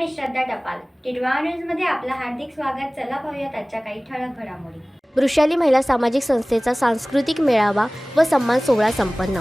मी श्रद्धा टपाल. टिडवा न्यूजमध्ये आपलं हार्दिक स्वागत. चला पाहूयात आजच्या काही ठळक घडामोडी. वृषाली महिला सामाजिक संस्थेचा सांस्कृतिक मेळावा व सन्मान सोहळा संपन्न.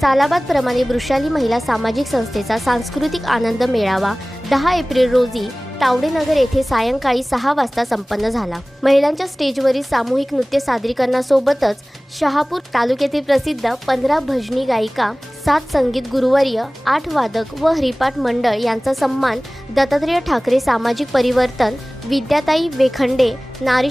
सालाबादप्रमाणे वृषाली महिला सामाजिक संस्थेचा सांस्कृतिक आनंद मेळावा दहा एप्रिल रोजी तावडेनगर येथे सायंकाळी सहा वाजता संपन्न झाला. महिलांच्या स्टेजवरील सामूहिक नृत्य सादरीकरणासोबतच शहापूर तालुक्यातील प्रसिद्ध पंधरा भजनी गायिका सात संगीत गुरुवर्य आठ वादक व हरिपाठ मंडळ यांचा सन्मान दत्तात्रेय ठाकरे सामाजिक परिवर्तन विद्याताई वेखंडे नारी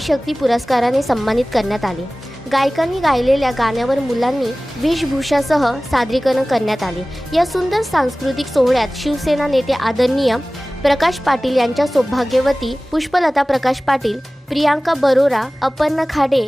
शक्ती पुरस्काराने सन्मानित करण्यात आले. गायकांनी गायलेल्या गाण्यावर मुलांनी वेशभूषासह सादरीकरण करण्यात आले. या सुंदर सांस्कृतिक सोहळ्यात शिवसेना नेते आदरणीय प्रकाश पाटील यांच्या सौभाग्यवती पुष्पलता प्रकाश पाटील प्रियांका बरोरा अपर्णा खाडे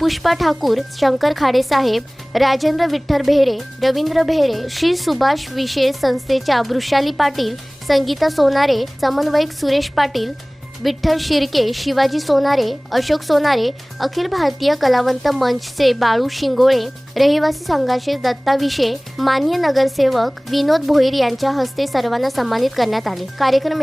पुष्पा ठाकूर शंकर खाडेसाहेब राजेंद्र विठ्ठल भेरे रवींद्र भेरे श्री सुभाष विशेष संस्थेच्या वृषाली पाटील संगीता सोनारे समन्वयक सुरेश पाटील विठ्ठल शिर्के शिवाजी सोनारे अशोक सोनारे अखिल भारतीय कलावंत मंचचे बाळू शिंगोळे रहिवासी संघाचे दत्ता विशे मान्य नगरसेवक विनोद भोईर यांच्या हस्ते सर्वांना सन्मानित करण्यात आले. कार्यक्रम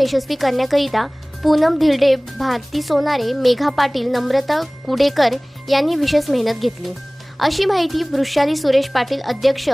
यशस्वी करण्याकरिता पूनम धिरडे भारती सोनारे मेघा पाटील नम्रता कुडेकर यांनी विशेष मेहनत घेतली. अशी माहिती वृषाली सुरेश पाटील अध्यक्ष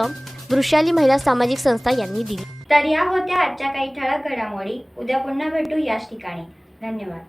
वृषाली महिला सामाजिक संस्था यांनी दिली. तर या होत्या आजच्या काही ठळक घडामोडी. उद्या पुन्हा भेटू याच ठिकाणी. धन्यवाद.